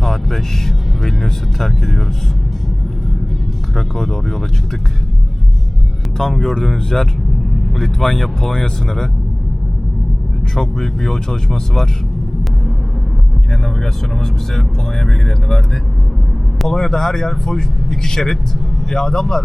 Saat 5. Vilnius'u terk ediyoruz. Krakow'a doğru yola çıktık. Tam gördüğünüz yer Litvanya-Polonya sınırı. Çok büyük bir yol çalışması var. Yine navigasyonumuz bize Polonya bilgilerini verdi. Polonya'da her yer full iki şerit. Ya adamlar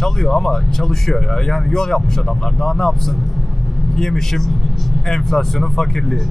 çalıyor ama çalışıyor ya. Yani yol yapmış adamlar. Daha ne yapsın? Yemişim enflasyonu, fakirliği.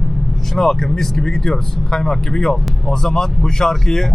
Şuna bakın mis gibi gidiyoruz. Kaymak gibi yol. O zaman bu şarkıyı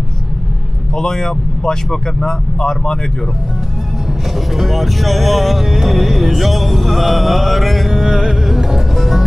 Polonya Başbakanına armağan ediyorum. Şu Varşova yolları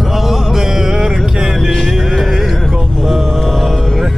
kaldır keli kollar.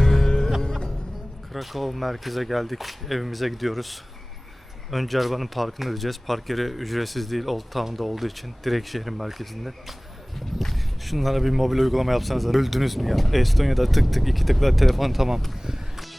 Krakow merkeze geldik. Evimize gidiyoruz. Önce arabanın parkını ödeyeceğiz. Park yeri ücretsiz değil. Old Town'da olduğu için direkt şehrin merkezinde. Şunlara bir mobil uygulama yapsanız öldünüz mü ya? Estonya'da tık tık iki tıkla telefon tamam.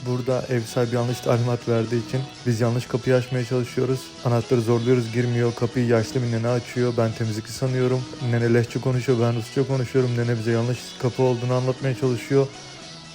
Burada ev sahibi yanlış talimat verdiği için biz yanlış kapıyı açmaya çalışıyoruz. Anahtarı zorluyoruz girmiyor. Kapıyı yaşlı bir nene açıyor. Ben temizlikçi sanıyorum. Nene lehçe konuşuyor. Ben Rusça konuşuyorum. Nene bize yanlış kapı olduğunu anlatmaya çalışıyor.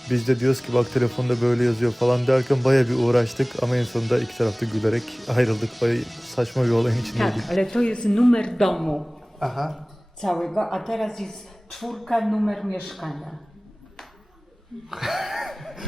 Biz de diyoruz ki bak telefonda böyle yazıyor falan derken baya bir uğraştık ama en sonunda iki tarafta gülerek ayrıldık. Baya saçma bir olayın Tak, içindeydik. ale to jest numer domu Aha. całego, a teraz jest czwórka numer mieszkania.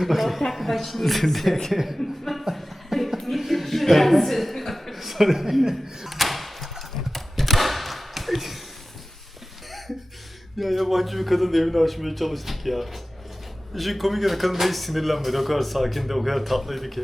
No tak właśnie jest. Nie pierwszy raz. Ya yabancı bir kadın evini açmaya çalıştık ya. İşin komik yanı kadın hiç sinirlenmedi. O kadar sakindi, o kadar tatlıydı ki.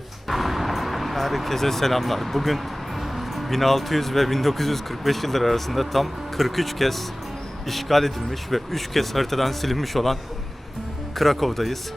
Herkese selamlar. Bugün 1600 ve 1945 yılları arasında tam 43 kez işgal edilmiş ve 3 kez haritadan silinmiş olan Krakow'dayız.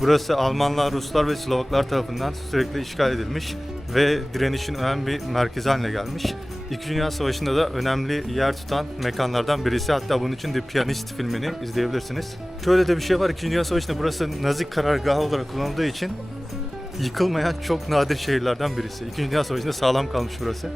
Burası Almanlar, Ruslar ve Slovaklar tarafından sürekli işgal edilmiş ve direnişin önemli bir merkezi haline gelmiş. İkinci Dünya Savaşı'nda da önemli yer tutan mekanlardan birisi. Hatta bunun için de Piyanist filmini izleyebilirsiniz. Şöyle de bir şey var. İkinci Dünya Savaşı'nda burası Nazi karargahı olarak kullanıldığı için yıkılmayan çok nadir şehirlerden birisi. İkinci Dünya Savaşı'nda sağlam kalmış burası.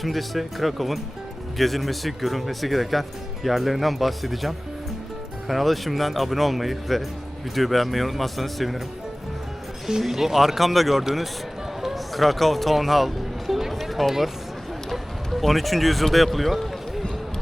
Şimdi ise Krakow'un gezilmesi, görülmesi gereken yerlerinden bahsedeceğim. Kanala şimdiden abone olmayı ve videoyu beğenmeyi unutmazsanız sevinirim. Bu arkamda gördüğünüz Krakow Town Hall Tower 13. yüzyılda yapılıyor.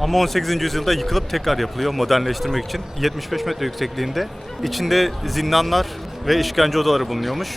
Ama 18. yüzyılda yıkılıp tekrar yapılıyor modernleştirmek için. 75 metre yüksekliğinde. İçinde zindanlar ve işkence odaları bulunuyormuş.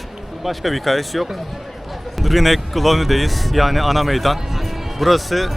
Başka bir hikayesi yok. Rinek Gloni'deyiz yani ana meydan. Burası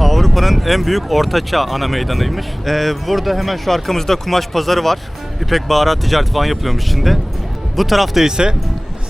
Avrupa'nın en büyük ortaçağ ana meydanıymış. Ee, burada hemen şu arkamızda kumaş pazarı var. İpek baharat ticareti falan yapılıyormuş içinde. Bu tarafta ise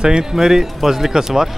Saint Mary Bazilikası var.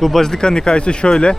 Bu bazilikanın hikayesi şöyle.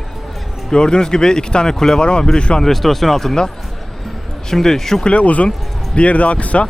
Gördüğünüz gibi iki tane kule var ama biri şu an restorasyon altında. Şimdi şu kule uzun, diğeri daha kısa.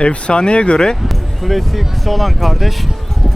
Efsaneye göre kulesi kısa olan kardeş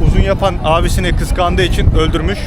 uzun yapan abisini kıskandığı için öldürmüş.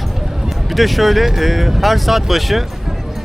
Bir de şöyle e, her saat başı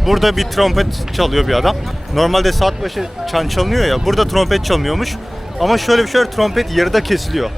burada bir trompet çalıyor bir adam. Normalde saat başı çan çalınıyor ya burada trompet çalınıyormuş. Ama şöyle bir şey var trompet yarıda kesiliyor.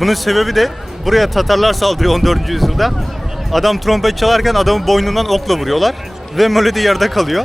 Bunun sebebi de buraya Tatarlar saldırıyor 14. yüzyılda. Adam trompet çalarken adamın boynundan okla vuruyorlar ve melodi yarıda kalıyor.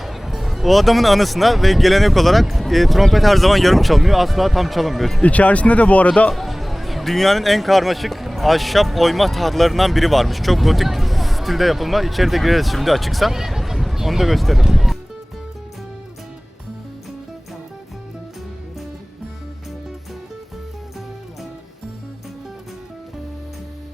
O adamın anısına ve gelenek olarak e, trompet her zaman yarım çalınıyor, asla tam çalınmıyor. İçerisinde de bu arada dünyanın en karmaşık ahşap oyma tahtlarından biri varmış. Çok gotik stilde yapılma. İçeride gireriz şimdi açıksa. Onu da gösteririm.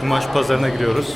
Kumaş pazarına giriyoruz.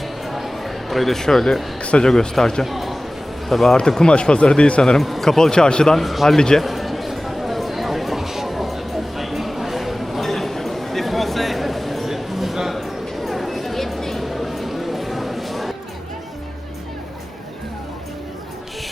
Burayı da şöyle kısaca göstereceğim. Tabii artık kumaş pazarı değil sanırım. Kapalı çarşıdan hallice.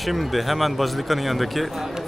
Şimdi hemen Bazilikanın yanındaki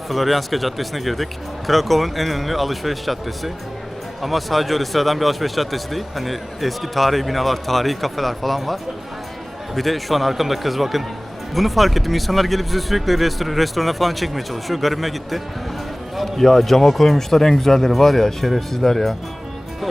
Florianska Caddesi'ne girdik. Krakow'un en ünlü alışveriş caddesi. Ama sadece öyle sıradan bir alışveriş caddesi değil. Hani eski tarihi binalar, tarihi kafeler falan var. Bir de şu an arkamda kız bakın. Bunu fark ettim. İnsanlar gelip bize sürekli restor- restorana falan çekmeye çalışıyor. Garibime gitti. Ya cama koymuşlar en güzelleri var ya şerefsizler ya.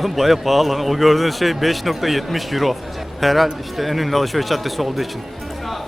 Oğlum baya pahalı. O gördüğünüz şey 5.70 euro. Herhal işte en ünlü alışveriş caddesi olduğu için.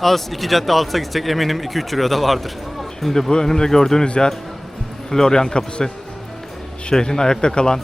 Az iki cadde alta gitsek eminim 2-3 euro da vardır. Şimdi bu önümde gördüğünüz yer Florian Kapısı. Şehrin ayakta kalan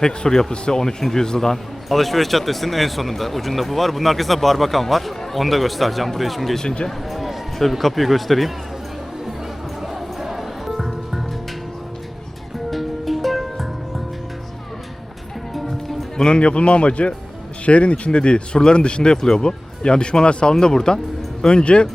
tek sur yapısı 13. yüzyıldan. Alışveriş Caddesi'nin en sonunda. Ucunda bu var. Bunun arkasında Barbakan var. Onu da göstereceğim buraya şimdi geçince. Şöyle bir kapıyı göstereyim. Bunun yapılma amacı şehrin içinde değil, surların dışında yapılıyor bu. Yani düşmanlar saldığında buradan. Önce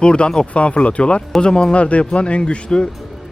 buradan ok falan fırlatıyorlar. O zamanlarda yapılan en güçlü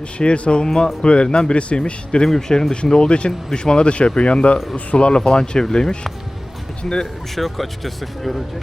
şehir savunma kulelerinden birisiymiş. Dediğim gibi şehrin dışında olduğu için düşmanlar da şey yapıyor. Yanında sularla falan çevriliymiş. İçinde bir şey yok açıkçası görülecek.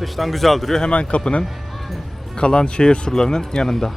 Dıştan güzel duruyor. Hemen kapının kalan şehir surlarının yanında.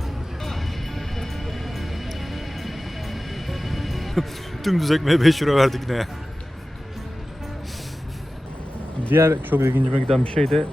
Dümdüz ekmeğe 5 euro verdik ne ya. Diğer çok ilgincime giden bir şey de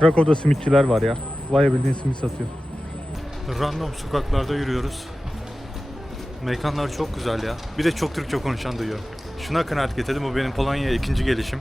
Krakow'da simitçiler var ya. Vay bildiğin simit satıyor. Random sokaklarda yürüyoruz. Mekanlar çok güzel ya. Bir de çok Türkçe konuşan duyuyorum. Şuna kanaat getirdim. Bu benim Polonya'ya ikinci gelişim.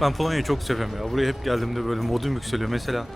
Ben Polonya'yı çok seviyorum ya. Buraya hep geldiğimde böyle modum yükseliyor. Mesela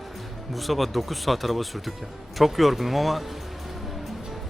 bu sabah 9 saat araba sürdük ya. Çok yorgunum ama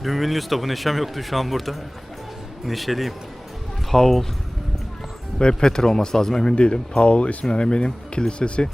dün Vilnius'ta bu neşem yoktu. Şu an burada neşeliyim. Paul ve Peter olması lazım emin değilim. Paul isminden eminim. Kilisesi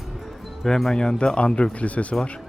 ve hemen yanında Andrew Kilisesi var.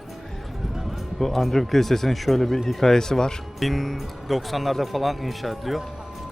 Bu Andrew Kilisesi'nin şöyle bir hikayesi var. 1090'larda falan inşa ediliyor.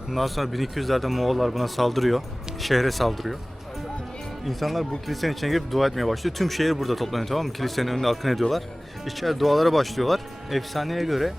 Ondan sonra 1200'lerde Moğollar buna saldırıyor. Şehre saldırıyor. İnsanlar bu kilisenin içine girip dua etmeye başlıyor. Tüm şehir burada toplanıyor tamam mı? Kilisenin önünde akın ediyorlar. İçeride dualara başlıyorlar. Efsaneye göre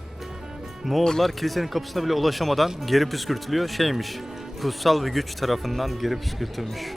Moğollar kilisenin kapısına bile ulaşamadan geri püskürtülüyor. Şeymiş, kutsal bir güç tarafından geri püskürtülmüş.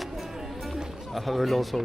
Aha öyle olsa o.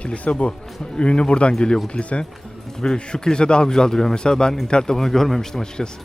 Kilise bu. Ünlü buradan geliyor bu kilisenin. Şu kilise daha güzel duruyor mesela. Ben internette bunu görmemiştim açıkçası.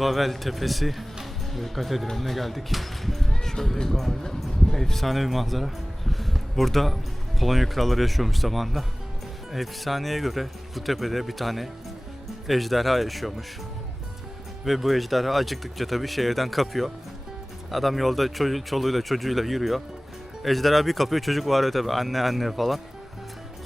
Bavel Tepesi katedraline geldik. Şöyle yukarıda efsane bir manzara. Burada Polonya kralları yaşıyormuş zamanında. Efsaneye göre bu tepede bir tane ejderha yaşıyormuş. Ve bu ejderha acıktıkça tabii şehirden kapıyor. Adam yolda çocuğu, çoluğuyla çocuğuyla yürüyor. Ejderha bir kapıyor çocuk var tabii anne anne falan.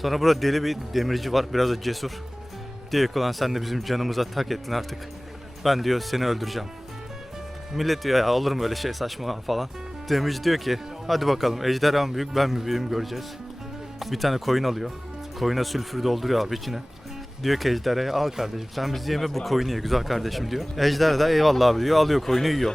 Sonra burada deli bir demirci var biraz da cesur. Diyor ki ulan sen de bizim canımıza tak ettin artık. Ben diyor seni öldüreceğim. Millet diyor ya olur mu öyle şey saçma falan. Demirci diyor ki hadi bakalım ejderha mı büyük ben mi büyüğüm göreceğiz. Bir tane koyun alıyor. Koyuna sülfür dolduruyor abi içine. Diyor ki ejderhaya al kardeşim sen bizi yeme bu koyunu ye güzel kardeşim diyor. Ejderha da eyvallah abi diyor alıyor koyunu yiyor.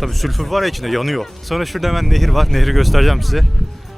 Tabi sülfür var ya içinde yanıyor. Sonra şurada hemen nehir var nehri göstereceğim size.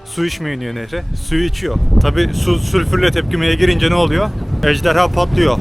Su içmeye iniyor nehre. Suyu içiyor. Tabi su sülfürle tepkimeye girince ne oluyor? Ejderha patlıyor.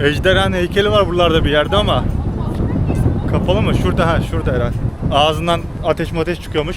Ejderhanın heykeli var buralarda bir yerde ama kapalı mı? Şurada ha şurada herhalde. Ağzından ateş ateş çıkıyormuş.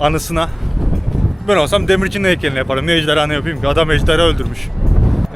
Anısına. Ben olsam demircinin heykelini yaparım. Ne ejderha ne yapayım ki? Adam ejderha öldürmüş.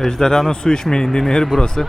Ejderhanın su içmeye indiği nehir burası.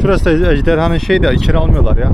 Şurası da ejderhanın şey de içeri almıyorlar ya.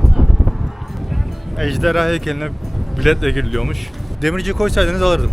Ejderha heykeline biletle giriliyormuş. Demirci koysaydınız alırdım.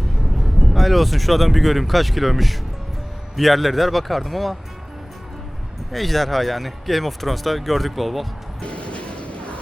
Öyle olsun şu adam bir göreyim kaç kiloymuş. Bir yerleri der bakardım ama Ejderha yani. Game of Thrones'ta gördük bol bol.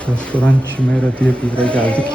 Restoran Chimera diye bir yere geldik.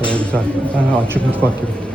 Böyle güzel. Ha, açık mutfak gibi.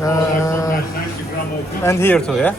Uh, and here too, yeah?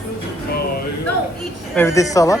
Maybe this salad?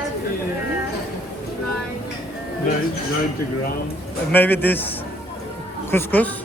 90 grams. Maybe this couscous?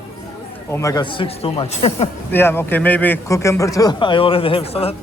Oh my god, six too much. yeah, okay, maybe cucumber too. I already have salad.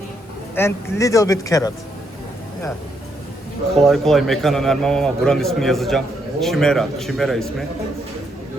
And little bit carrot. Yeah. Kolay kolay mekan önermem ama buranın ismini yazacağım. Chimera, Chimera ismi.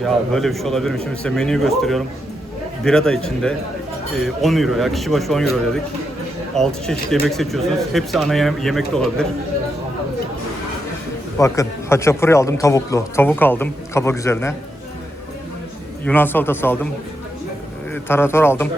Ya böyle bir şey olabilir mi? Şimdi size menüyü gösteriyorum. Bira da içinde. Ee, 10 euro ya, kişi başı 10 euro dedik. 6 çeşit yemek seçiyorsunuz. Hepsi ana yem- yemek de olabilir. Bakın haçapuri aldım tavuklu. Tavuk aldım kabak üzerine. Yunan salatası aldım. e, Tarator aldım.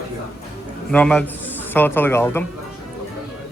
Normal salatalık aldım.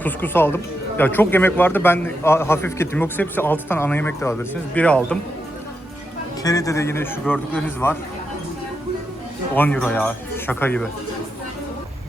Kuskus aldım. Ya çok yemek vardı ben hafif gittim. Yoksa hepsi 6 tane ana yemek de alabilirsiniz. Biri aldım. Keride de yine şu gördükleriniz var. 10 euro ya. Şaka gibi.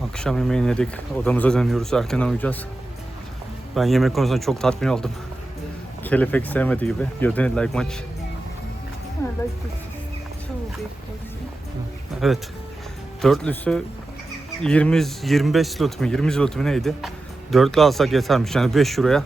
Akşam yemeğini yedik. Odamıza dönüyoruz. Erkenden uyuyacağız. Ben yemek konusunda çok tatmin oldum. Kelly pek sevmediği gibi. You didn't like much. I like this big. Evet. Dörtlüsü 20 25 slot mu 20 slot mu neydi? Dörtlü alsak yetermiş yani 5 euroya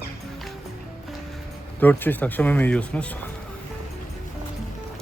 4 çeşit akşam yemeği yiyorsunuz.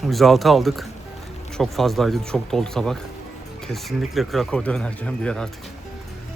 Biz 6 aldık. Çok fazlaydı, çok dolu tabak. Kesinlikle Krakow'da önereceğim bir yer artık.